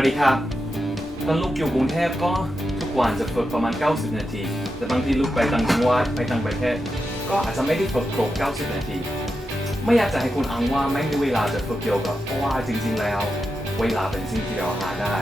วัสดีครับ ตอนลูกอยู่กรุงเทพก็ทุกวันจะฝึกประมาณ 90 นาที แต่บางทีลูกไปต่างจังหวัดไปต่างประเทศ ก็อาจจะไม่ได้ฝึกครบ 90 นาที ไม่อยากจะให้คุณอ้างว่าไม่มีเวลาจะฝึกโยคะเพราะว่าจริง ๆ แล้ว เวลาเป็นสิ่งที่เราหาได้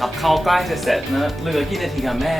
กับข้าวใกล้จะเสร็จนะเหลือกี่นาทีกันแม่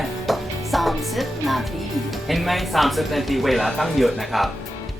30 นาที เห็นไหม30 นาทีเวลาตั้งเยอะนะครับ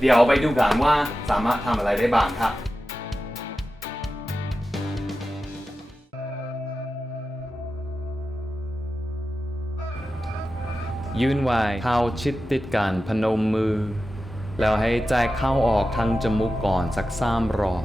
เดี๋ยวไปดูกันว่าสามารถทำอะไรได้บ้างครับ ยื่นไหวเท้าชิดติดกันพนมมือ แล้วให้ใจเข้าออกทางจมูกก่อนสักสามรอบ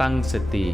ตั้งสติ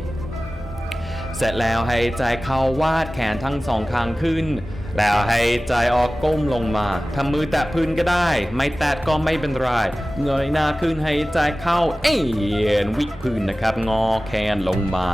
เสร็จแล้วให้ใจเข้าวาดแขนทั้งสองข้างขึ้น แล้วให้ใจออกก้มลงมาทำมือแตะพื้นก็ได้ ไม่แตะก็ไม่เป็นไรเงยหน้าขึ้นให้ใจเข้า เอ็นวิดพื้นนะครับ งอแขนลงมา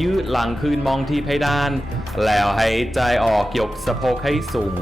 ยืดหลังขึ้นมองที่เพดาน แล้วให้ใจออกยกสะโพกให้สูง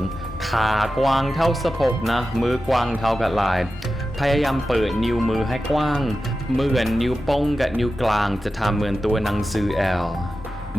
ขากว้างเท่าสะโพกนะ มือกว้างเท่ากับไหลายพยายามเปิดนิ้วมือให้กว้าง เหมือนนิ้วโป้งกับนิ้วกลางจะทำเหมือนตัวหนังสือแอล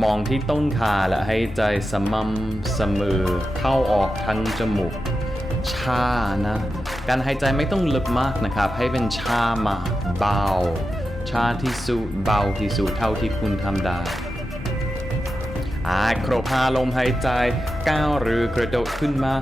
มองที่ต้นขาและให้ใจสม่ำเสมอเข้าออกทางจมูกชานะ การหายใจไม่ต้องลึกมากนะครับ ให้เป็นชามาเบา ชาที่สุดเบาที่สุดเท่าที่คุณทำได้อาครบหาลมหายใจก้าวหรือกระโดดขึ้นมา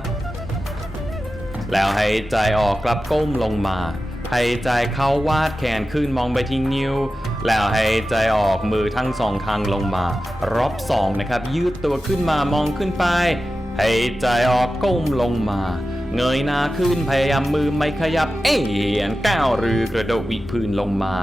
แล้วให้ใจออกกลับก้มลงมาให้ใจเข้าวาดแขนขึ้นมองไปที่นิ้ว แล้วให้ใจออกมือทั้งสองข้างลงมารอบสองนะครับ ยืดตัวขึ้นมามองขึ้นไป ให้ใจออกก้มลงมา เงยหน้าขึ้นพยายามมือไม่ขยับ เอียงก้าวหรือกระโดดวิพื้นลงมา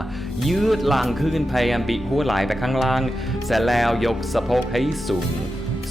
ยืดหลังขึ้นพยายามปิดหัวไหล่ไปข้างล่างเสร็จแล้วยกสะโพกให้สูง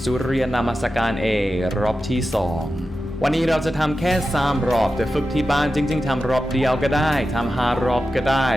สุเรียนามสการเอรอบที่สอง วันนี้เราจะทำแค่3รอบ แต่ฝึกที่บ้านจริง ๆทำรอบเดียวก็ได้ทำห้ารอบก็ได้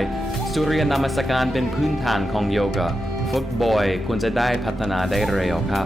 สุริยนามัสการเป็นพื้นฐานของโยกะฝึกบ่อยคุณจะได้พัฒนาได้เร็วครับ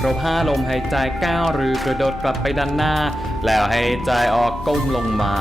ครบห้าลมหายใจก้าวหรือกระโดดกลับไปด้านหน้า แล้วให้ใจออกก้มลงมา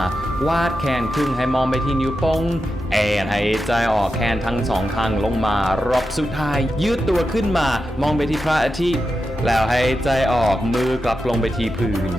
วาดแขนครึ่งให้มองไปที่นิ้วโป้งแอนให้ใจออกแขนทั้งสองข้างลงมารอบสุดท้าย ยืดตัวขึ้นมามองไปที่พระอาทิตย์แล้วให้ใจออกมือกลับลงไปที่พื้น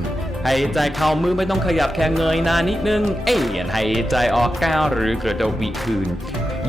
ให้ใจเข้ามือไม่ต้องขยับแค่เงยหน้านิดนึง เอ็นให้ใจออกก้าวหรือกระโดดวิดพื้น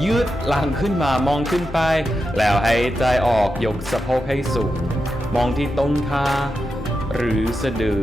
ยืดหลังขึ้นมามองขึ้นไป แล้วให้ใจออกยกสะโพกให้สูง มองที่ต้นขาหรือสะดือ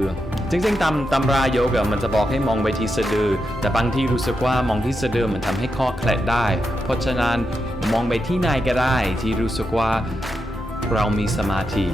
จริงๆตำตำราโยกะมันจะบอกให้มองไปที่สะดือ แต่บางที่รู้สึกว่ามองที่สะดือมันทำให้ข้อเคล็ดได้ เพราะฉะนั้นมองไปที่ไหนก็ได้ที่รู้สึกว่าเรามีสมาธิ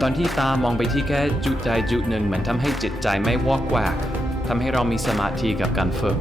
ตอนที่ตามองไปที่แค่จุดใจจุดหนึ่งมันทำให้จิตใจไม่วอกแวกทำให้เรามีสมาธิกับการฝึก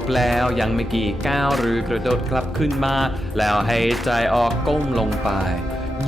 บแล้วยังไม่กี่ก้าวหรือกระโดดกลับขึ้นมา แล้วให้ใจออกก้มลงไป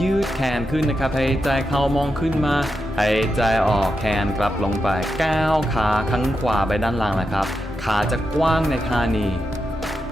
ยืดแขนขึ้นนะครับให้ใจเข้ามองขึ้นมาให้ใจออกแขนกลับลงไปก้าวขาข้างขวาไปด้านล่างนะครับ ขาจะกว้างในท่านี้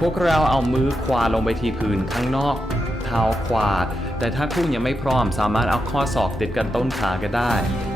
พวกเราเอามือขวาลงไปที่พื้นข้างนอกเท้าขวา แต่ถ้าคุณยังไม่พร้อมสามารถเอาข้อศอกติดกันต้นขาก็ได้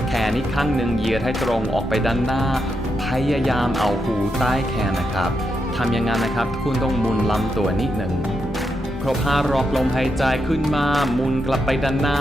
แขนอีกข้างหนึ่งเยียดให้ตรงออกไปด้านหน้า พยายามเอาหูใต้แขนนะครับำย่างนั้นะครับ คุณต้องมุนลำตัวนิดหนึ่งครบห้ารอบลมหายใจขึ้นมามุนกลับไปด้านหน้า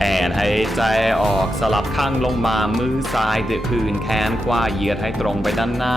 แอนหายใจออกสลับข้างลงมามือซ้ายติดพื้นแขนขวาเหยียดให้ตรงไปด้านหน้า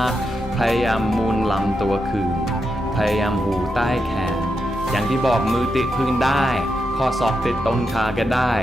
พยายามมุนลำตัวคืน พยายามหูใต้แขน อย่างที่บอกมือติดพื้นได้ ข้อศอกติดต้นขาก็ได้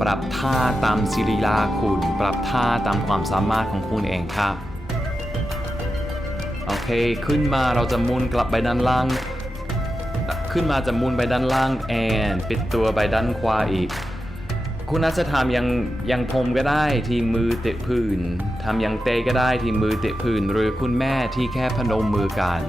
ปรับท่าตามศิริลาคุณ ปรับท่าตามความสามารถของคุณเองครับ โอเค ขึ้นมาเราจะมุนกลับไปด้านล่าง ขึ้นมาจะมุนไปด้านล่างแอนปิดตัวไปด้านขวาอีก คุณอาจจะทำยังยังพรมก็ได้ที่มือเติดพื้นทำยังเตะก็ได้ที่มือเติดพื้นหรือคุณแม่ที่แค่พนมมือกัน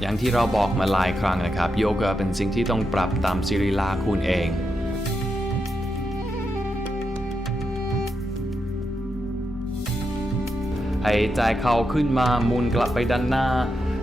อย่างที่เราบอกมาหลายครั้งนะครับ โยคะเป็นสิ่งที่ต้องปรับตามศิริลาคุณเอง หายใจเข้าขึ้นมามุนกลับไปด้านหน้า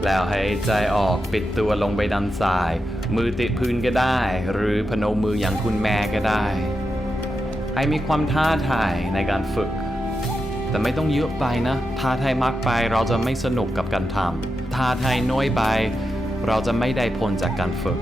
แล้วหายใจออกปิดตัวลงไปด้านซ้าย มือติดพื้นก็ได้ หรือพนมมืออย่างคุณแม่ก็ได้ ให้มีความท้าทายในการฝึก แต่ไม่ต้องเยอะไปนะท้าทายมากไปเราจะไม่สนุกกับการทำท้าทายน้อยไป เราจะไม่ได้ผลจากการฝึก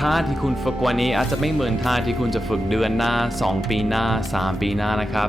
ท่าที่คุณฝึกวันนี้อาจจะไม่เหมือนท่าที่คุณจะฝึกเดือนหน้า 2 ปีหน้า 3 ปีหน้านะครับ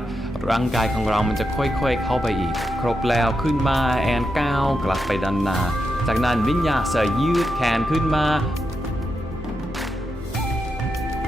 ร่างกายของเรามันจะค่อยๆ เข้าไปอีก ครบแล้วขึ้นมาแอนก้าวกลับไปด้านหน้า จากนั้นวิญญาณจะยืดแขนขึ้นมา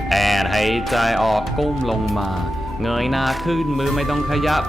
แอนหายใจออกก้มลงมา เงยหน้าขึ้นมือไม่ต้องขยับ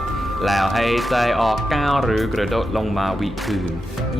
แล้วหายใจออกก้าวหรือกระโดดลงมาวิพื้น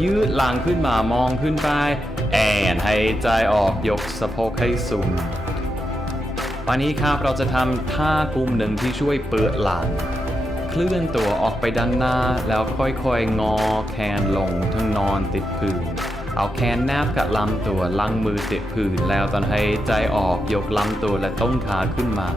ยืดหลังขึ้นมามองขึ้นไป แอนหายใจออกยกสะโพกให้สูง วันนี้ครับเราจะทำท่ากลุ่มหนึ่งที่ช่วยเปิดหลัง เคลื่อนตัวออกไปด้านหน้าแล้วค่อยๆ งอแขนลงทั้งนอนติดพื้น เอาแขนแนบกับลำตัวลังมือติดพื้นแล้วตอนให้ใจออกยกลำตัวและต้นขาขึ้นมา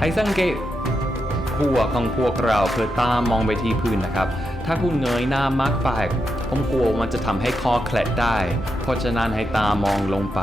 ให้สังเกตหัวของพวกเราเพื่อตามองไปที่พื้นนะครับ ถ้าคุณเงยหน้ามากไป ผมกลัวมันจะทำให้คอแคลดได้ เพราะฉะนั้นให้ตามองลงไป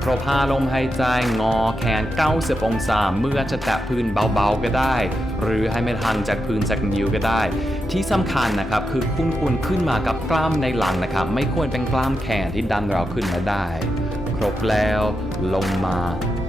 เพราะพาลมหายใจงอแขน 90 องศาเมื่อจะแตะพื้นเบาๆก็ได้ หรือให้ไม่ทันจากพื้นสักนิ้วก็ได้ ที่สำคัญนะครับคือคุณควรขึ้นมากับกล้ามในหลังนะครับ ไม่ควรเป็นกล้ามแขนที่ดันเราขึ้นมาได้ ครบแล้วลงมา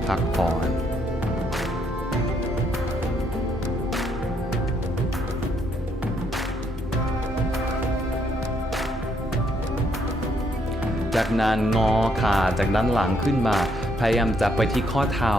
พักผ่อน จากนั้นงอขาจากด้านหลังขึ้นมา พยายามจับไปที่ข้อเท้า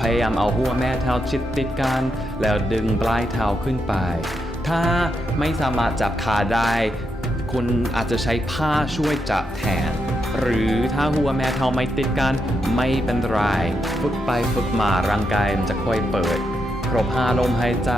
พยายามเอาหัวแม่เท้าชิดติดกัน แล้วดึงปลายเท้าขึ้นไป ถ้าไม่สามารถจับขาได้ คุณอาจจะใช้ผ้าช่วยจับแทน หรือถ้าหัวแม่เท้าไม่ติดกันไม่เป็นไร ฝึกไปฝึกมาร่างกายมันจะค่อยเปิดครบห้าลมหายใจ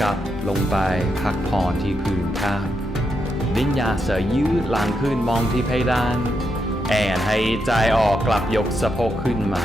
กลับลงไปพักผ่อนที่พื้นครั บวิญญาเสือยืดหลังขึ้นมองที่เพดาน แอนให้ใจออกกลับยกสะโพกขึ้นมา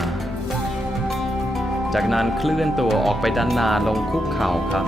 จากนั้นเคลื่อนตัวออกไปด้านหน้าลงคุกเข่าครับ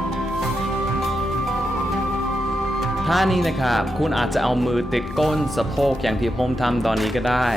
ท่านี้นะครับคุณอาจจะเอามือติดก้นสะโพกอย่างที่ผมทำตอนนี้ก็ได้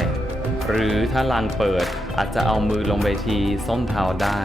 หรือถ้าลางเปิดอาจจะเอามือลงไปทีส้นเท้าได้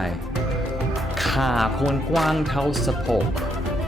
ขาควรกว้างเท่าสะโพก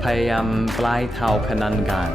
พยายามปลายเท้าขนานกัน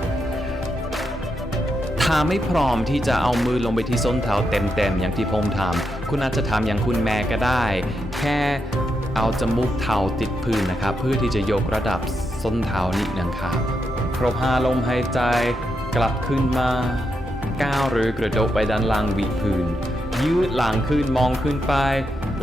ถ้าไม่พร้อมที่จะเอามือลงไปที่ส้นเท้าเต็มๆอย่างที่ผมทำคุณอาจจะทำอย่างคุณแม่ก็ได้ แค่เอาจมูกเท้าติดพื้นนะครับ เพื่อที่จะยกระดับส้นเท้านิดนึงครับครบห้าลมหายใจกลับขึ้นมาก้าวหรือกระโดดไปด้านล่างวิพื้น ยืดหลังขึ้นมองขึ้นไป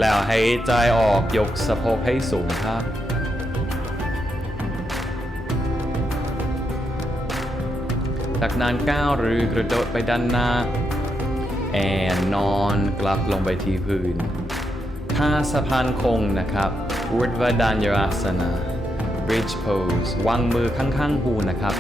แล้วให้ใจออกยกสะโพกให้สูงครับ จากนั้นก้าวหรือกระโดดไปด้านหน้า แอนนอนกลับลงไปที่พื้นท่าสะพานคงนะครับ u r d h v a d a n y a s a n a Bridge Pose วางมือข้างๆหูนะครับ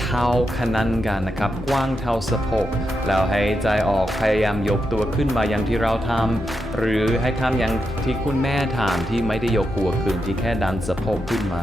เท้าขนันกันนะครับ กว้างเท่าสะโพก แล้วให้ใจออก พยายามยกตัวขึ้นมาอย่างที่เราทำ หรือให้ทำอย่างที่คุณแม่ทำที่ไม่ได้ยกหัวขึ้นที่แค่ดันสะโพกขึ้นมา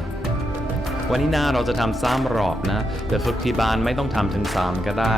วันนี้หน้าเราจะทำซ้ำรอบนะ แต่ฝึกที่บ้านไม่ต้องทำถึงซ้ำก็ได้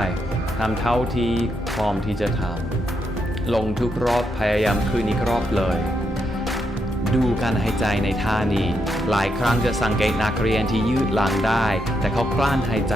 ทำเท่าที่พร้อมที่จะทำลงทุกรอบพยายามคืนอีกรอบเลย ดูการหายใจในท่านี้ หลายครั้งจะสังเกตนักเรียนที่ยืดหลังได้ แต่เขากลั้นหายใจ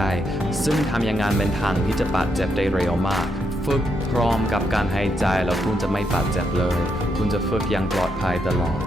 ซึ่งทำอย่างงานเป็นทางที่จะบาดเจ็บได้เร็วมากฝึกพร้อมกับการหายใจแล้วคุณจะไม่บาดเจ็บเลย คุณจะฝึกอย่างปลอดภัยตลอด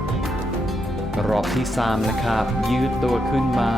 รอบที่ 3 นะครับ ยืดตัวขึ้นมา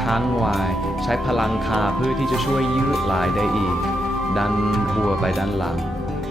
ค้างไว้ใช้พลังขาเพื่อที่จะช่วยยืดลายได้อีก ดันหัวไปด้านหลัง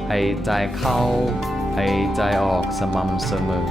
ให้ใจเข้าให้ใจออกสม่ำเสมอ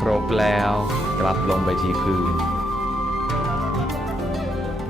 ครบแล้วกลับลงไปที่พื้น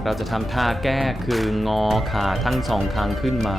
เราจะทำท่าแก้คืองอขาทั้งสองข้างขึ้นมา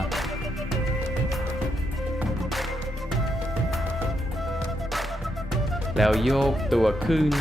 แล้วโยกตัวขึ้น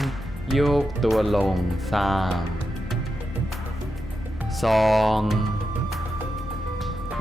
โยกตัวลงสามสอง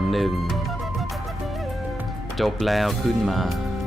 หนึ่งจบแล้วขึ้นมา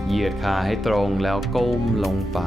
เหยียดขาให้ตรงแล้วก้มลงไป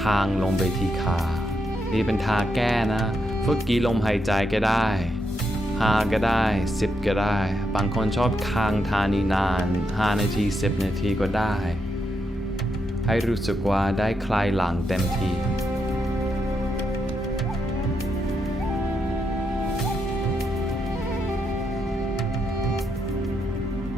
คางลงไปที่ขา นี่เป็นท่าแก้นะฝึกกี่ลมหายใจก็ได้5ก็ได้10ก็ได้ บางคนชอบคางทานีนาน5นาที10นาทีก็ได้ ให้รู้สึกว่าได้คลายหลังเต็มที่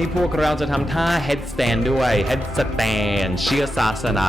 นี้พวกเราจะทำท่า headstand ด้วย headstand เชื่อศาสนา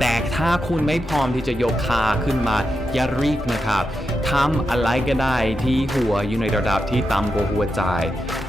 แต่ถ้าคุณไม่พร้อมที่จะยกขาขึ้นมา อย่ารีบนะครับทำอะไรก็ได้ที่หัวอยู่ในระดับที่ต่ำกว่าหัวใจ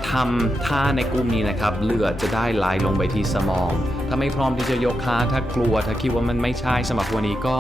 ทำท่าในกลุ่มนี้นะครับเลือดจะได้ไหลลงไปที่สมอง ถ้าไม่พร้อมที่จะยกขาถ้ากลัว ถ้าคิดว่ามันไม่ใช่สำหรับวันนี้ก็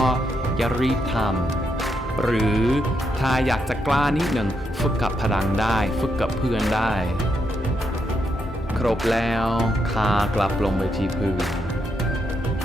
อย่ารีบทำหรือถ้าอยากจะกล้านิดหนึ่งฝึกกับพลังได้ ฝึกกับเพื่อนได้ ครบแล้วคากลับลงไปที่พื้น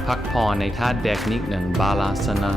พักผ่อนในท่าเด็กนิกหนึ่งบาลาสนา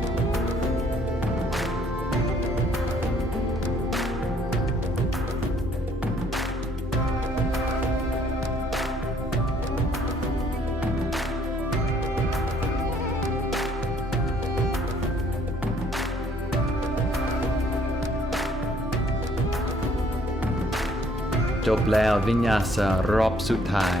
จบแล้ววิญญาสรอบสุดท้าย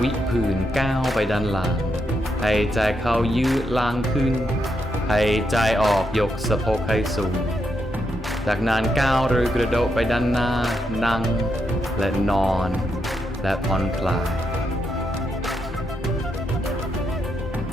วิผืนก้าวไปด้านหลังหายใจเข้ายืดล่างขึ้นหายใจออกยกสะโพกให้สูง จากนั้นก้าวหรือกระโดดไปด้านหน้า นั่ง และนอน และผ่อนคลาย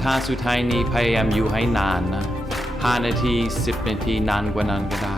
ท่าสุดท้ายนี้พยายามอยู่ให้นานนะ 5 นาที 10 นาทีนานกว่านั้นก็ได้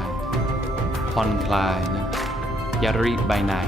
ผ่อนคลายนะ ยารีบายนาย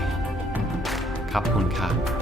ครับคุณครับ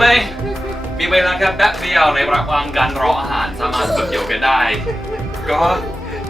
ไหม มีเวลาแค่แป๊บเดียวในระหว่างการรออาหารสามารถฝึกโยคะได้ ก็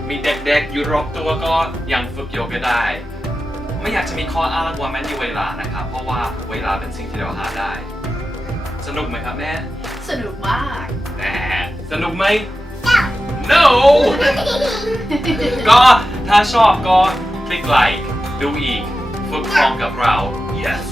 มีเด็กๆอยู่รอบตัวก็ยังฝึกโยคะได้ ไม่อยากจะมีข้ออ้างว่าไม่มีเวลานะครับ เพราะว่าเวลาเป็นสิ่งที่เราหาได้ สนุกไหมครับแม่สนุกมากแหมสนุกไหม no ก็ถ้าชอบก็คลิกไลค์ดูอีกฝึกพร้อมกับเรา yes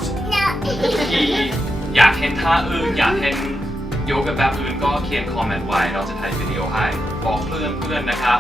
ที่ อยากเห็นท่าอื่นอยากเห็นโยคะแบบอื่นก็เขียนคอมเมนต์ไว้ เราจะถ่ายวิดีโอให้บอกเพื่อนเพื่อนๆนะครับ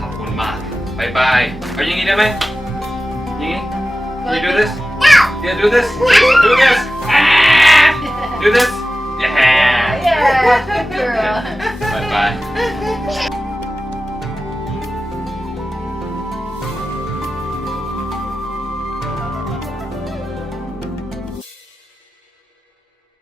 ขอบคุณมากบายบายเอาอย่างนี้ได้ไหมอย่างนี้ you do this yeah do this do this Ah! do this yeah Yeah, good girl. bye bye